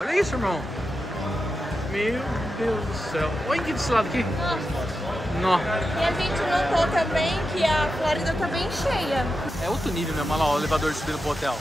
Olha isso, irmão. Meu Deus do céu. Olha aqui desse lado aqui. Nó. E a gente notou também que a Flórida tá bem cheia. É outro nível mesmo. Olha lá o elevador subindo pro hotel.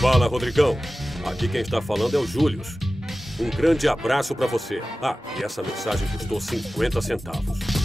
Fala, Rodrigão. Aqui quem está falando é o Július. Um grande abraço para você. Ah, e essa mensagem custou 50 centavos.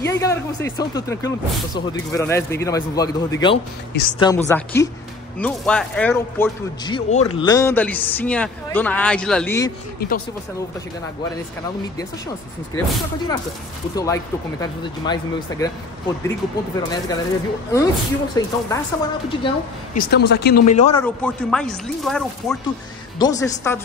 E aí galera, como vocês estão? Tudo tranquilo? Eu sou o Rodrigo Veronese, bem-vindo a mais um vlog do Rodrigão. Estamos aqui no aeroporto de Orlando, a Licinha, Dona Adila ali. Então se você é novo, tá chegando agora nesse canal, não me dê essa chance. Se inscreva e troca de graça. O teu like, o teu comentário ajuda demais no meu Instagram, rodrigo.veronese. Galera já viu antes de você, então dá essa moral pro Digão. Estamos aqui no melhor aeroporto e mais lindo aeroporto dos Estados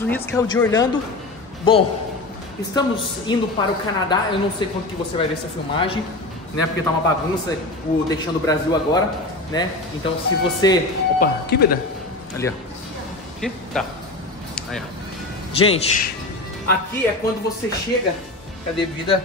Unidos, que é o de Orlando. Bom, Estamos indo para o Canadá, eu não sei quando que você vai ver essa filmagem, né? Porque tá uma bagunça o deixando o Brasil agora, né? Então se você, opa, que vida? Ali, ó. Aqui? Tá. Aí, ó. Gente, aqui é quando você chega, cadê vida?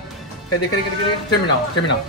Cadê, cadê, cadê, cadê? Terminal, terminal.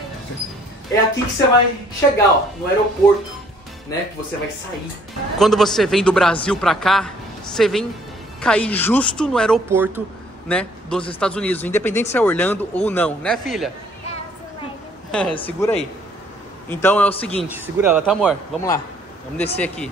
É aqui que você vai chegar, ó, no aeroporto, né? Que você vai sair. Quando você vem do Brasil pra cá, você vem cair justo no aeroporto né, dos Estados Unidos, independente se é Orlando ou não, né, filha? segura aí. Então é o seguinte, segura ela, tá, amor? Vamos lá. Vamos descer aqui.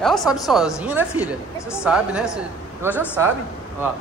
Ela sabe sozinha, né, filha? Você sabe, né? Você... Ela já sabe. Ó.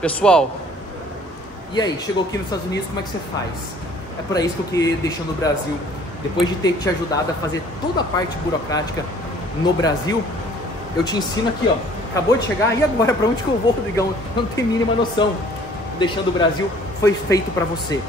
Pessoal, e aí? Chegou aqui nos Estados Unidos, como é que você faz? É para isso que eu queria deixar no Brasil. Depois de ter te ajudado a fazer toda a parte burocrática no Brasil, eu te ensino aqui, ó, acabou de chegar, e agora para onde que eu vou, Rodrigão? Não tem mínima noção. Deixando o Brasil foi feito para você.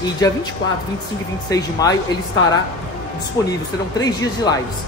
E dia 24, 25 e 26 de maio ele estará disponível. Serão três dias de lives.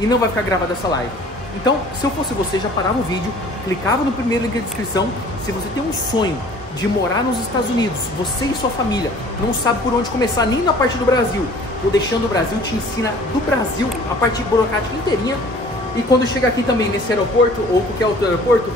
E não vai ficar gravada essa live. Então, se eu fosse você, já parava o vídeo, clicava no primeiro link da descrição. Se você tem um sonho de morar nos Estados Unidos, você e sua família não sabe por onde começar, nem na parte do Brasil, o Deixando o Brasil te ensina do Brasil a parte burocrática inteirinha e quando chega aqui também nesse aeroporto ou qualquer outro aeroporto,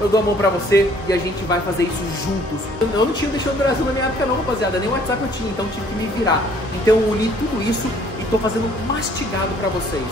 eu dou a mão pra você e a gente vai fazer isso juntos. Eu não tinha deixado o Brasil na minha época não, rapaziada, nem WhatsApp eu tinha, então tive que me virar. Então eu uni tudo isso e tô fazendo mastigado pra vocês.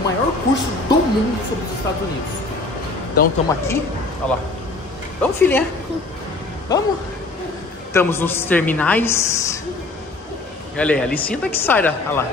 O maior curso do mundo sobre os Estados Unidos. Então estamos aqui, olha lá. Vamos, filhinha? Vamos. Estamos nos terminais. Olha aí, a Licinha tá que sai, olha lá.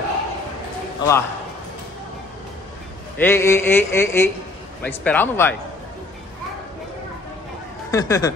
Olha lá. Ei, ei, ei, ei, ei. Vai esperar ou não vai?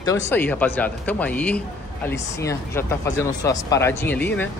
então é isso aí, rapaziada. Tamo aí. A Licinha já tá fazendo suas paradinhas ali, né?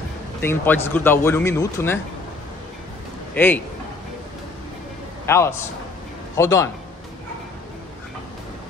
Tem, pode desgrudar o olho um minuto, né? Ei! Alice! Hold on!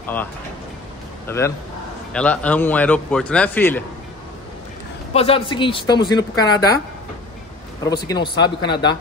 Olha lá. Tá vendo? Ela ama um aeroporto, né, filha? Rapaziada, é o seguinte, estamos indo pro Canadá. Pra você que não sabe, o Canadá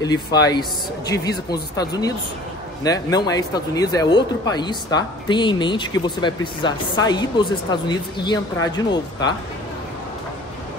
ele faz divisa com os Estados Unidos, né? Não é Estados Unidos, é outro país, tá? Tenha em mente que você vai precisar sair dos Estados Unidos e entrar de novo, tá?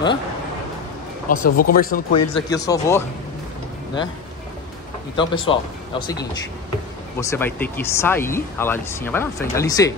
Hã? Nossa, eu vou conversando com eles aqui, eu só vou, né? Então, pessoal, é o seguinte. Você vai ter que sair. A Alicinha vai na frente. Alice,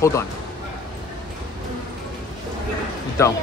hold on. Então.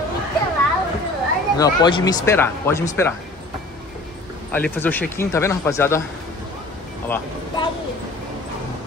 Não, pode me esperar, pode me esperar ali fazer o check-in, tá vendo, rapaziada? Olha lá.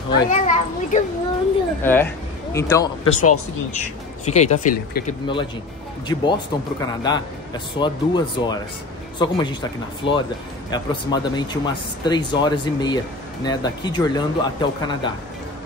Olha lá, muito fundo. É. Então, pessoal, é o seguinte. Fica aí, tá, filha? Fica aqui do meu ladinho. De Boston pro Canadá é só duas horas. Só como a gente tá aqui na Flórida, é aproximadamente umas três horas e meia, né? Daqui de Orlando até o Canadá.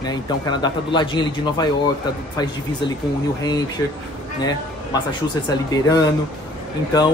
Né? Então o Canadá tá do ladinho ali de Nova York, tá, faz divisa ali com o New Hampshire, né? Massachusetts é liberando. Então,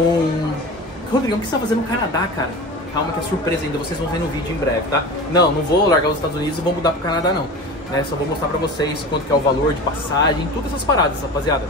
Rodrigão, o que você tá fazendo no Canadá, cara? Calma que é surpresa ainda, vocês vão ver no vídeo em breve, tá? Não, não vou largar os Estados Unidos e vou mudar pro Canadá não. Né? Só vou mostrar pra vocês quanto que é o valor de passagem, todas essas paradas, rapaziada.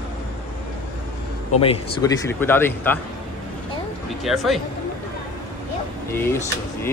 Vamos aí, segura aí, filho. Cuidado aí, tá? Be careful aí. Isso, vi.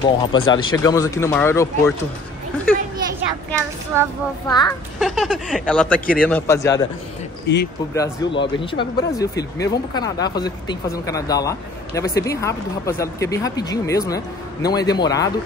Bom, rapaziada, chegamos aqui no maior aeroporto. Vai viajar pra sua vovó? Ela tá querendo, rapaziada, ir pro Brasil logo. A gente vai pro Brasil, filho. Primeiro vamos pro Canadá, fazer o que tem que fazer no Canadá lá. Né? Vai ser bem rápido, rapaziada, porque é bem rapidinho mesmo, né? Não é demorado,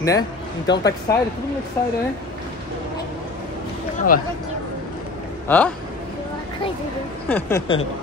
né? Então tá Taxire, todo mundo é Taxire, né? Olha lá. Hã?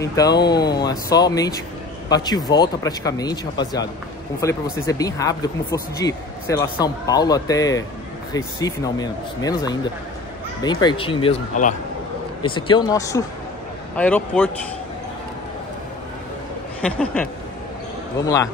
Então é somente bate e volta praticamente, rapaziada. Como falei pra vocês, é bem rápido, é como fosse de, sei lá, São Paulo até Recife, não menos, menos ainda. Bem pertinho mesmo, olha lá. Esse aqui é o nosso aeroporto. Vamos lá.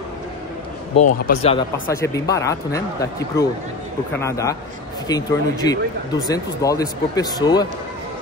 Bom, rapaziada, a passagem é bem barato, né? Daqui pro, pro Canadá. Fica em torno de 200 dólares por pessoa.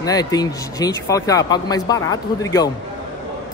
Né? Tem gente que fala que ah, paga mais barato, Rodrigão.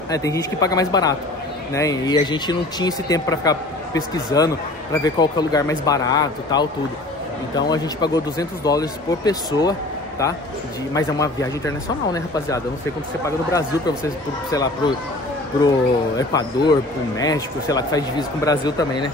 É, tem gente que paga mais barato. Né? E a gente não tinha esse tempo para ficar pesquisando, para ver qual que é o lugar mais barato tal, tudo. Então a gente pagou 200 dólares por pessoa, tá? De, mas é uma viagem internacional, né, rapaziada? Eu não sei quanto você paga no Brasil para vocês, pro, sei lá, pro, pro Equador, pro México, sei lá, que faz divisa com o Brasil também, né?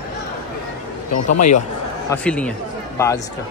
Então toma aí, ó, a filinha básica.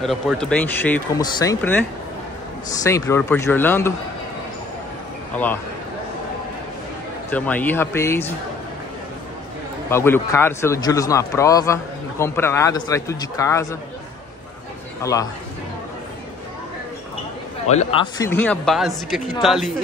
Aeroporto bem cheio como sempre, né? Sempre, o aeroporto de Orlando. Olha lá. Tamo aí, rapaz. Bagulho caro, selo de Julius não aprova. Não compra nada, traz tudo de casa. Olha lá. Olha a filinha básica que tá ali.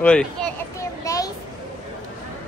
Oi. Eu tenho 10.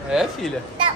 É, filha? Não.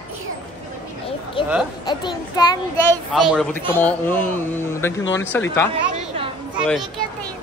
Eu, eu, Hã? eu tenho 10 10. Ah, amor, eu vou ter que tomar um, um Dunkin' Donuts ali, tá? Sabia Oi. que eu tenho.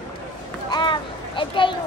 ah, eu tenho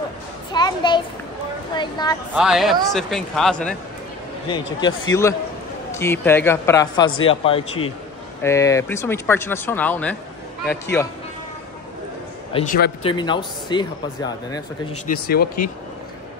10 days for not Ah, é, pra school. você ficar em casa, né? Gente, aqui é a fila que pega pra fazer a parte, é, principalmente parte nacional, né? É aqui, ó. A gente vai pro terminal C, rapaziada, né? Só que a gente desceu aqui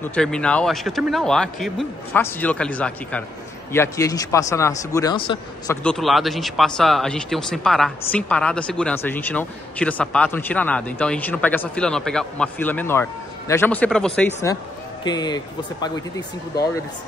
no terminal, acho que é o terminal A aqui, muito fácil de localizar aqui, cara. E aqui a gente passa na segurança, só que do outro lado a gente passa, a gente tem um sem parar, sem parar da segurança. A gente não tira sapato, não tira nada. Então a gente não pega essa fila não, pega uma fila menor. Eu já mostrei pra vocês, né? Que, que você paga 85 dólares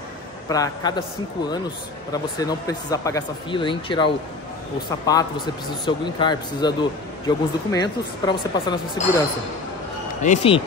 para cada 5 anos, para você não precisar pagar essa fila, nem tirar o, o sapato, você precisa do seu green card, precisa do, de alguns documentos para você passar na sua segurança. Enfim,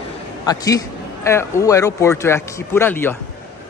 aqui é o aeroporto, é aqui por ali, ó.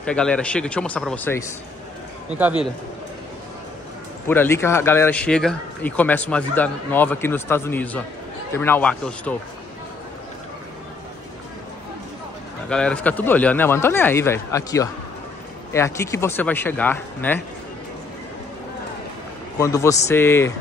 Que a galera chega, deixa eu mostrar pra vocês. Vem cá, vida. Por ali que a galera chega e começa uma vida nova aqui nos Estados Unidos, ó. Terminal A que eu estou. A galera fica tudo olhando, né, mano? Tô nem aí, velho. Aqui, ó. É aqui que você vai chegar, né? Quando você.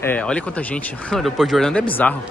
É, olha quanta gente. O aeroporto de Orlando é bizarro.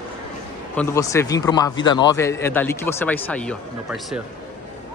Quando você vir pra uma vida nova, é, é dali que você vai sair, ó, meu parceiro.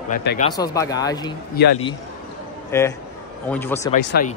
Vai pegar suas bagagens e ali é onde você vai sair.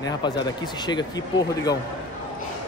Né, rapaziada? Aqui você chega aqui, pô, Rodrigão.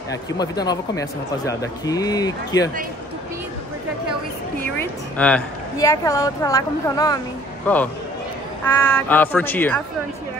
É aqui uma vida nova começa, rapaziada. Aqui. aqui é... Tá entupido, porque aqui é o Spirit. é. E aquela outra lá, como que é o nome? Qual? A, aquela A Frontier. A Frontier.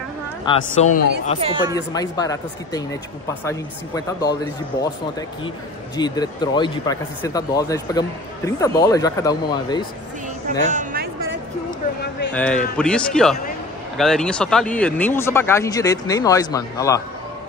Ah, são as é- companhias mais baratas que tem, né? Tipo, passagem de 50 dólares de Boston até aqui, de Detroit pra cá 60 dólares. Nós pagamos 30 dólares já cada uma uma vez. Sim, tava Né? mais barato que Uber uma vez. É, por isso que, ó, Belém. a galerinha só tá ali, nem usa bagagem direito, nem nós, mano. Olha lá.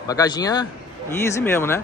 Bagaginha easy mesmo, né?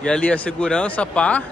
E ali é segurança, pá.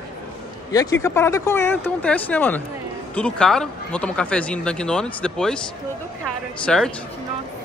E aqui que a parada come- acontece, né, mano? É, Tudo caro. Vou tomar um cafezinho no Dunkin' Donuts depois. tudo caro aqui, Certo. gente. Nossa.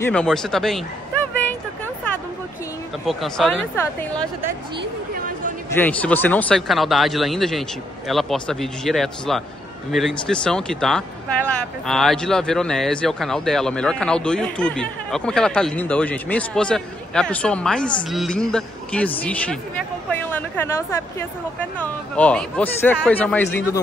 E aí, meu amor, você tá bem? Tô bem, tô cansada um pouquinho. Tá um pouco cansado, Olha né? só, tem loja da Disney, tem loja da Universal. Gente, se você não segue o canal da Adila ainda, gente, ela posta vídeos diretos lá. Primeiro link na descrição aqui, tá? Vai lá, pessoal. A Adila Veronese é o canal dela, o melhor canal do YouTube. Olha como é que ela tá linda hoje, gente. Minha esposa é a pessoa mais linda que existe. Meninas que me acompanham lá no canal sabem que essa roupa é nova. Ó, você é a sabe, coisa as mais linda do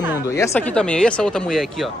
mundo. E essa aqui também, e essa outra mulher aqui, ó.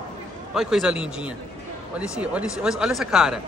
Olha que coisa lindinha. Olha esse, olha esse, olha essa cara.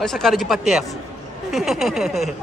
Olha essa cara de patefo.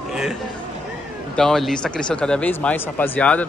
então ali está crescendo cada vez mais, rapaziada.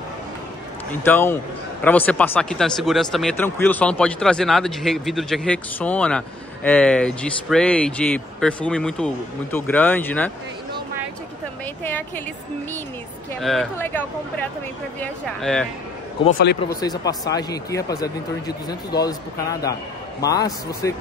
Então, pra você passar aqui na segurança também é tranquilo, só não pode trazer nada de vidro de Rexona, é, de spray, de perfume muito, muito grande, né? E no Walmart aqui também tem aqueles minis, que é, É. muito legal comprar também pra viajar. É. né? Como eu falei pra vocês, a passagem aqui, rapaziada, é em torno de 200 dólares pro Canadá. Mas você,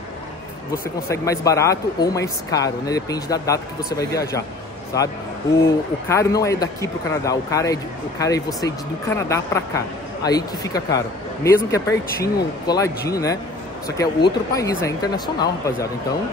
você consegue mais barato ou mais caro, né? Depende da data que você vai viajar, sabe? O, o caro não é daqui pro Canadá, o cara é, de, o cara é você de- do Canadá pra cá. Aí que fica caro. Mesmo que é pertinho, coladinho, né? Só que é outro país, é internacional, rapaziada. Então,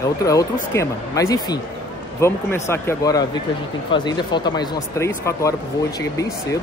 é outro, é outro esquema. Mas enfim, vamos começar aqui agora a ver o que a gente tem que fazer. Ainda falta mais umas 3, 4 horas pro voo, ele chega bem cedo,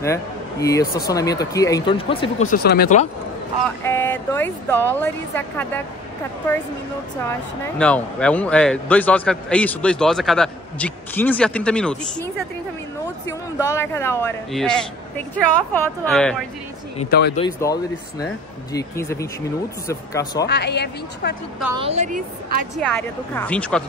né? E o estacionamento aqui é em torno de quanto você viu com o estacionamento lá? Ó, é 2 dólares a cada 14 minutos, eu acho, né? Não, é um. É, dois dólares. a cada- É isso, dois dólares a cada. De 15 a 30 De minutos. 15 a 30 minutos e 1 dólar cada hora. Isso. É, tem que tirar uma foto lá, É. amor, direitinho. Então é 2 dólares, né? De 15 a 20 minutos, se você ficar só. Aí é 24 dólares a diária do carro. 24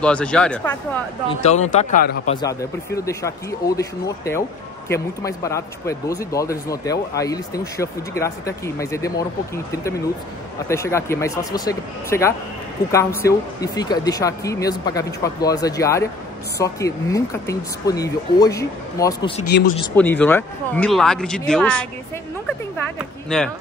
dólares a diária? 24 dólares. Então não tá caro, rapaziada. Eu prefiro deixar aqui ou deixo no hotel, que é muito mais barato, tipo, é 12 dólares no hotel. Aí eles têm um shuffle de graça até aqui, mas aí demora um pouquinho, 30 minutos até chegar aqui. É mais fácil você chegar com o carro seu e fica, deixar aqui, mesmo pagar 24 dólares a diária. Só que nunca tem disponível. Hoje nós conseguimos disponível, não é? Foi. Milagre de Deus. Milagre. Sempre- Nunca tem vaga aqui. né? Nossa.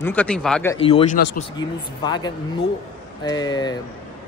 Nunca tem vaga e hoje nós conseguimos vaga no é,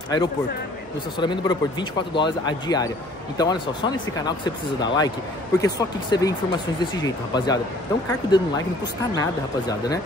aeroporto. No estacionamento do aeroporto, 24 dólares a diária. Então, olha só, só nesse canal que você precisa dar like, porque só aqui que você vê informações desse jeito, rapaziada. Então, carca o dedo no like, não custa nada, rapaziada, né?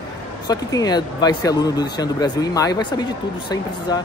Só que quem é, vai ser aluno do Destino do Brasil em maio vai saber de tudo, sem precisar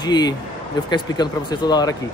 de eu ficar explicando pra vocês toda hora aqui.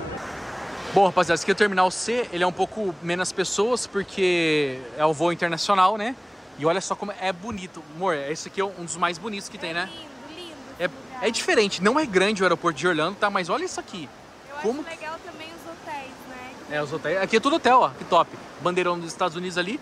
Bom, rapaziada, esse aqui é o Terminal C, ele é um pouco menos pessoas, porque é o voo internacional, né? E olha só como é bonito. Amor, esse aqui é um dos mais bonitos que tem, né? Lindo, lindo. É. é diferente, não é grande o aeroporto de Orlando, tá? Mas olha isso aqui. Eu como- acho legal também os hotéis, né? É, os hotéis. Aqui é tudo hotel, ó. Que top. Bandeirão dos Estados Unidos ali.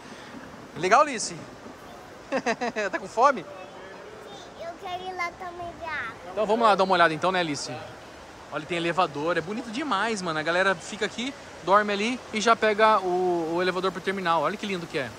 Legal, Alice? tá com fome? Eu quero ir lá também de água. Então vamos lá dar uma olhada então, né, Alice? Olha, tem elevador, é bonito demais, mano. A galera fica aqui, dorme ali e já pega o, o elevador pro terminal. Olha que lindo que é.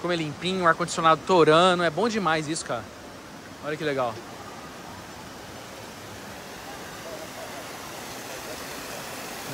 Como é limpinho, ar-condicionado torando. É bom demais isso, cara. Olha que legal.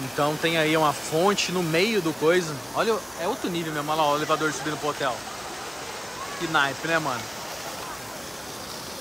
Então tem aí uma fonte no meio do coisa. Olha, é outro nível mesmo. Olha lá o elevador subindo pro hotel. Que naipe, né, mano?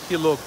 Que louco.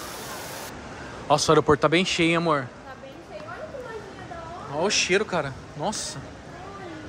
Nossa, o aeroporto tá bem cheio, hein, amor. Tá bem cheio. Olha que lojinha da hora. Olha o cheiro, cara. Nossa.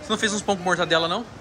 Você não fez uns pão com mortadela, não?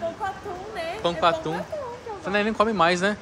Pão com atum, né? Pão É com atum. que eu Você nem come mais, né?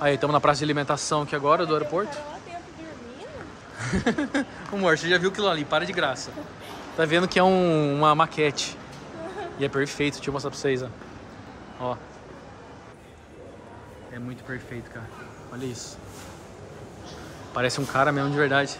Aí, estamos na praça de alimentação aqui agora do aeroporto. Tá lá dentro dormindo. Amor, você já viu aquilo ali, para de graça. Tá vendo que é um- uma maquete. E é perfeito, deixa eu mostrar pra vocês, ó. Ó. É muito perfeito, cara. Olha isso. Parece um cara mesmo de verdade.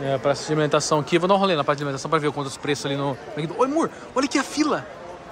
É, a praça de alimentação aqui. Vou dar um rolê na praça de alimentação pra ver quantos preços ali no. Olha, amor, olha aqui a fila.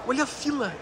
Olha a fila.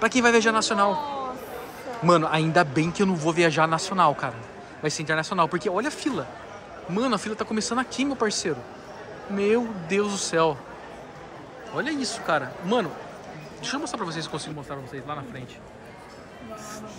Pra quem vai viajar nacional. Nossa. Mano, ainda bem que eu não vou viajar nacional, cara. Vai ser internacional, porque olha a fila. Mano, a fila tá começando aqui, meu parceiro. Meu Deus do céu. Olha isso, cara. Mano, deixa eu mostrar pra vocês se eu consigo mostrar pra vocês lá na frente.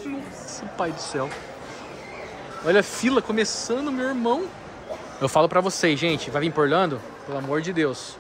Nossa, pai do céu. Olha a fila começando, meu irmão. Eu falo pra vocês, gente, vai vir por Orlando? Pelo amor de Deus.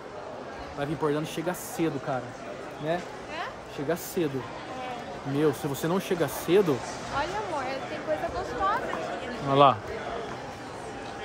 Vai vir por Orlando, chega cedo, cara. Né? É? Chega cedo. Meu, se você não chega cedo, Olha, amor, tem coisa gostosa aqui. né? Olha lá.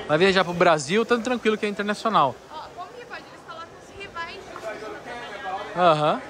Vai viajar pro Brasil, tanto tranquilo que é internacional. Ó, como? Eles colocam os rivais juntos. Aham.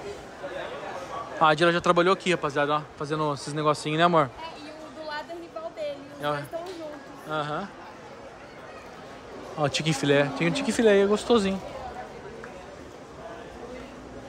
Ah, a Dila já trabalhou aqui, rapaziada, ó, fazendo esses negocinhos, né, amor? É, e o do lado é rival dele. Os É. dois estão juntos. Aham. Ó, chicken filé. Tem um chicken filé aí, é gostosinho.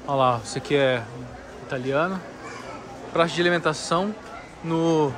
Olha lá, isso aqui é italiano. Praça de alimentação no...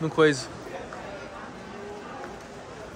No coisa.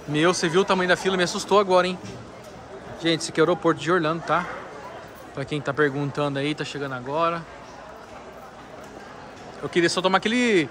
Meu, você viu o tamanho da fila? Me assustou agora, hein? Gente, esse aqui é o aeroporto de Orlando, tá? Pra quem tá perguntando aí, tá chegando agora. Eu queria só tomar aquele...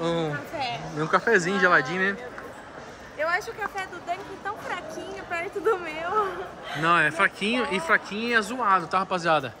Um, um Um- café. um cafezinho geladinho, né? Eu acho o café do Dani tão fraquinho perto do meu. Não, é fraquinho e fraquinho é zoado, tá, rapaziada?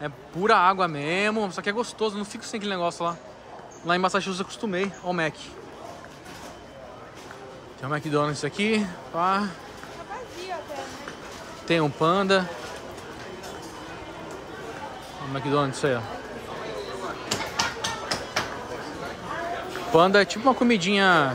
É pura água mesmo, só que é gostoso, não fico sem aquele negócio lá. Lá em Massachusetts eu acostumei ao Mac. Tem o McDonald's aqui, pá. Tá vazio até, né? Tem um Panda. O McDonald's aí, ó. Panda é tipo uma comidinha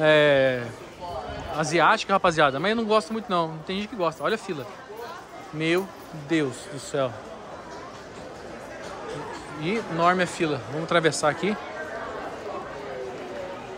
é, asiática, rapaziada. Mas eu não gosto muito não. Tem gente que gosta. Olha a fila. Meu Deus do céu. E enorme a fila. Vamos atravessar aqui.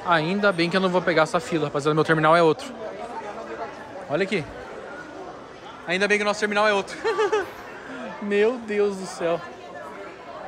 Ainda bem que eu não vou pegar essa fila, rapaziada. Meu terminal é outro. Olha aqui. Ainda bem que o nosso terminal é outro. Meu Deus do céu.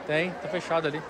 Tem, tá fechado ali.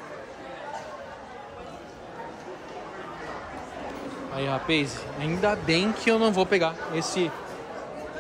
Aí, rapaz, ainda bem que eu não vou pegar esse...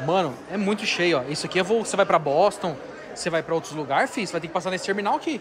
Mano, é muito cheio, ó. Isso aqui é voo... Você vai pra Boston, você vai pra outros lugares, filho, você vai ter que passar nesse terminal aqui.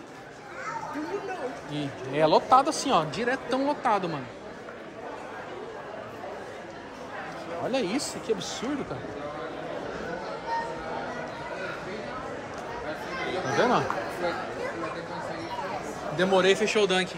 E é lotado assim, ó. Diretão lotado, mano. Olha isso, que absurdo, cara. Tá vendo? Demorei, fechou o Dunk.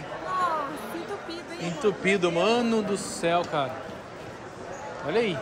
Entupido, hein? Entupido, mano do céu, cara. Olha aí.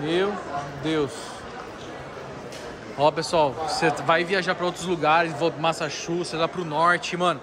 Meu Deus. Ó, pessoal, você vai viajar para outros lugares, vou pro Massachusetts, lá pro norte, mano.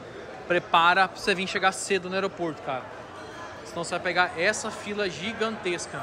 Prepara pra você vir chegar cedo no aeroporto, cara. Senão você vai pegar essa fila gigantesca.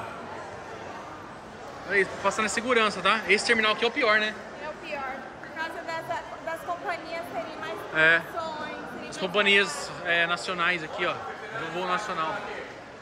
Olha isso, passando em segurança, tá? Esse terminal aqui é o pior, né? É o pior. Por causa das, das companhias terem mais É. terem As companhias é, nacionais aqui, ó. Do voo nacional.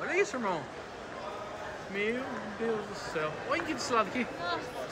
Olha isso, irmão. Meu Deus do céu. Olha aqui desse lado aqui. Nossa.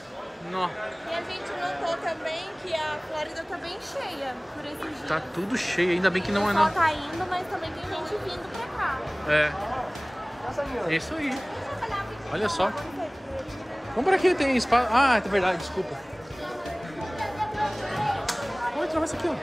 Nó. E a gente notou também que a Flórida tá bem cheia por esses dias. Tá tudo cheio, ainda bem que não é não. tá indo, mas também tem gente vindo pra cá. É. É isso aí. Olha só. Vamos por aqui, tem espaço. Ah, é verdade, desculpa. Vamos atravessa aqui, ó.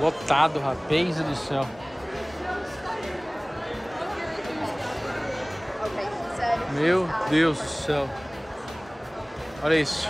Lotado, rapaz do céu. Meu Deus do céu. Olha isso.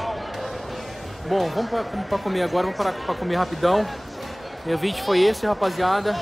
Bom, vamos pra comer agora, vamos parar pra comer rapidão. Meu vídeo foi esse, rapaziada.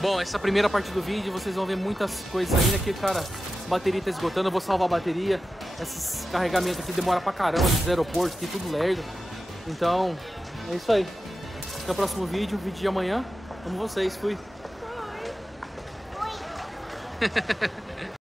Bom, essa primeira parte do vídeo vocês vão ver muitas coisas ainda que, cara, a bateria tá esgotando, eu vou salvar a bateria. Esses carregamentos aqui demora pra caramba, esses aeroportos aqui, tudo lerdo. Então, é isso aí. Até o próximo vídeo, vídeo de amanhã. Amo vocês, fui.